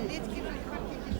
А,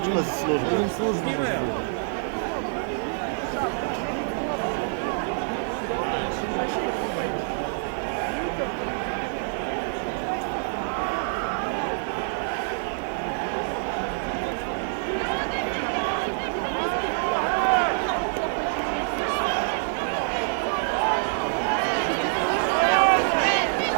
todos, mas isso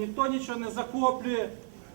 ніхто нічого не захоплює.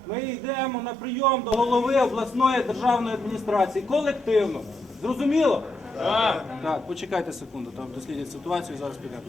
Ми йдемо на прийом до голови обласної державної адміністрації колективно. Зрозуміло? Так. Так, почекайте секунду, там дослідять ситуацію, зараз підемо.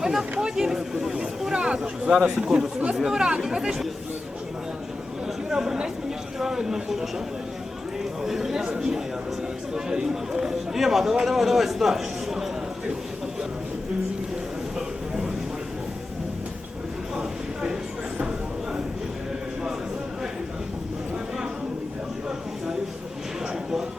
Ми на вході в міську раду. Зараз секунду. Обласну раду. Подожди. Дима, давай, давай, давай, сюда.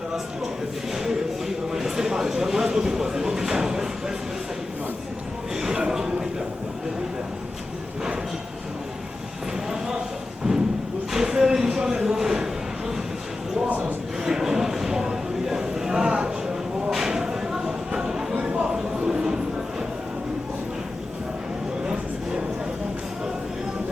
Тарас, Василий Иванович, у нас тоже классно.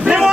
Знімай!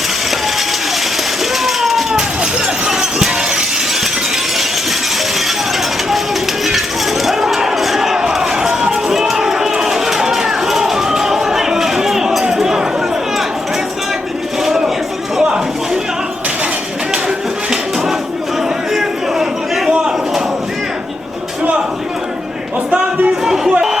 Uruguay.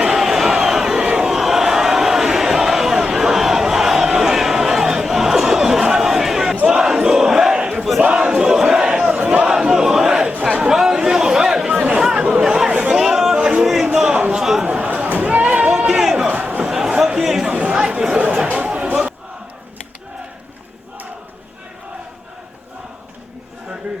Він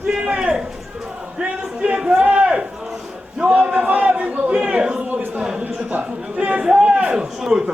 втік! Він втік, гей! Його нема, він втік! Втік, гей!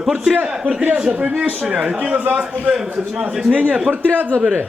Портрет, портрет забери. Приміщення, які ми зараз подивимося, чи він є. Ні, ні, портрет забери.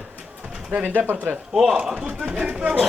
Де він, де портрет? О, а тут таке пиво.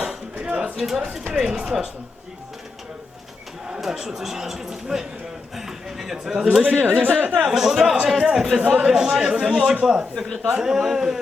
Зараз він зараз відкриє, не страшно. Так, що, це жіночка з дітьми? Лише, лише.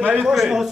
Ми відкриємо.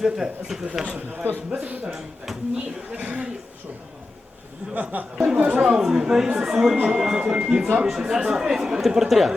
Ти портрет.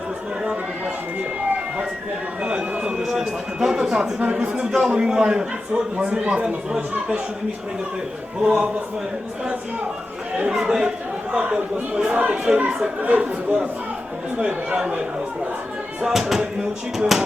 Так, так, це якось невдало він має. Сьогодні Має це те, що не міг прийняти голова обласної адміністрації, е, людей, депутати обласної ради, все і все в коридорах обласної державної адміністрації. Завтра, як ми очікуємо,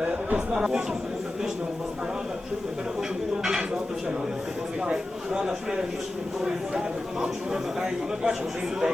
е, обласна рада, демократична обласна рада, ми переходимо до того, що завтра чергу. Обласна рада прийняє рішення про. Ми бачимо, що це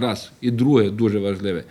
раз і друге дуже важливе.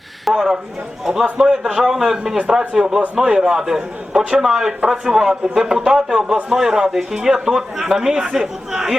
обласної державної адміністрації обласної ради починають працювати депутати обласної ради, які є тут на місці, і,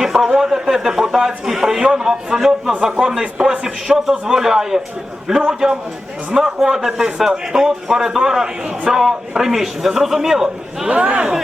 і проводити депутатський прийом в абсолютно законний спосіб, що дозволяє людям знаходитися тут в коридорах цього приміщення. Зрозуміло?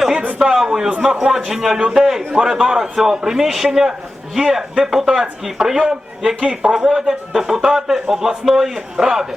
Підставою знаходження людей в коридорах цього приміщення є депутатський прийом, який проводять депутати обласної ради.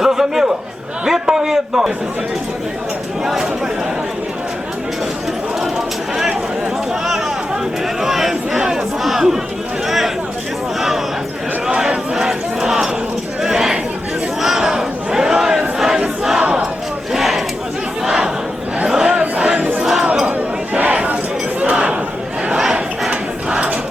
Зрозуміло? Відповідно.